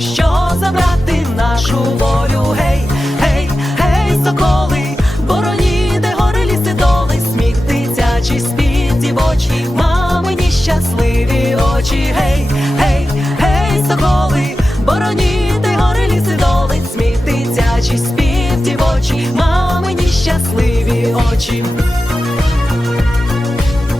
що забрати нашу волю. Гей, гей, гей, соколи, бороніде гори ліси доли, сміх дитячий спів дівочий, мамині щасливі очі. Гей, гей, гей, соколи, бороніде гори ліси доли, сміх дитячий спів дівочий, мамині щасливі очі.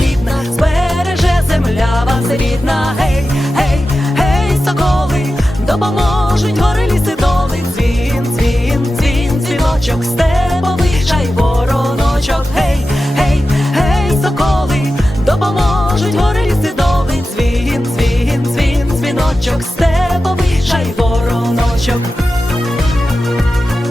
Праця збереже земля вас рідна. Гей, гей, гей, соколи, допоможуть гори ліси доли. Дзвін, дзвін, дзвін, дзвіночок, степовий чай вороночок. Гей, гей, гей, соколи, допоможуть гори ліси доли. Дзвін, дзвін, дзвін, дзвіночок, степовий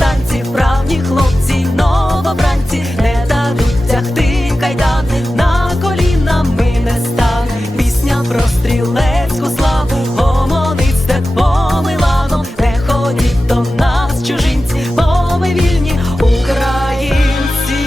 танці. Вправні хлопці, новобранці. Не дадуть тягти кайдани, на коліна ми не стане. Пісня про стрілецьку славу, гомонить степовий ланом, не ходіть до нас, чужинці, бо ми вільні українці.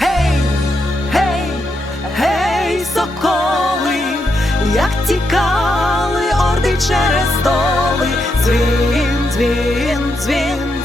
Гей, гей, гей, соколи, як тікали орди через дзвін, дзвін, дзвін,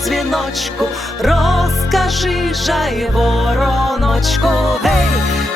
дзвіночку, розкажи жай вороночку, гей,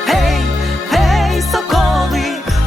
гей, гей, соколи,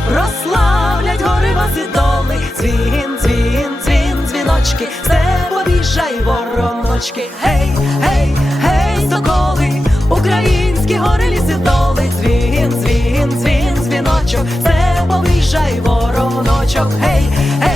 прославлять гори вас ідоли дзвін, дзвін, дзвін, дзвіночки, все побіжай вороночки, гей, гей, гей, соколи, українські гори ліси доли, дзвін, дзвін, дзвін, дзвіночок, все побіжай вороночок, гей. гей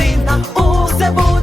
людина у себе.